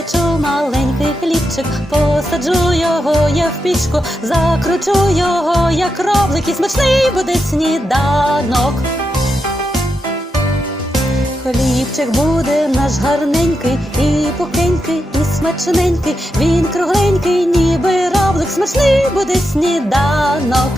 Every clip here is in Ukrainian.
печу маленький хлібчик, посаджу його я в пічку, закручу його, як равлик, і смачний буде сніданок. Хлібчик буде наш гарненький, і пухенький, і смачненький. Він кругленький, ніби равлик, смачний буде сніданок.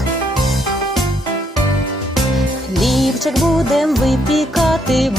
Хлібчик будем випікати,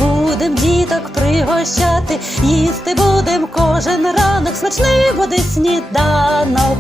пригощати, їсти будем кожен ранок, смачний буде сніданок.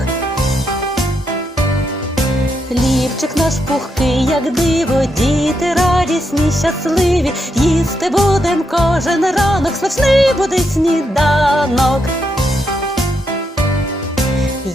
Хлібчик наш пухкий, як диво, діти радісні, щасливі, їсти будем кожен ранок, смачний буде сніданок.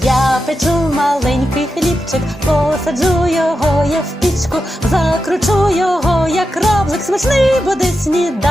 Я печу маленький хлібчик, посаджу його я в пічку, закручу його, як равлик, смачний буде сніданок.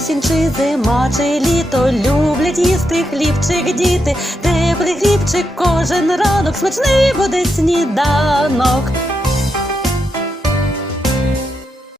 Осінь чи зима, чи літо люблять їсти хлібчик діти, теплий хлібчик кожен ранок, смачний буде сніданок.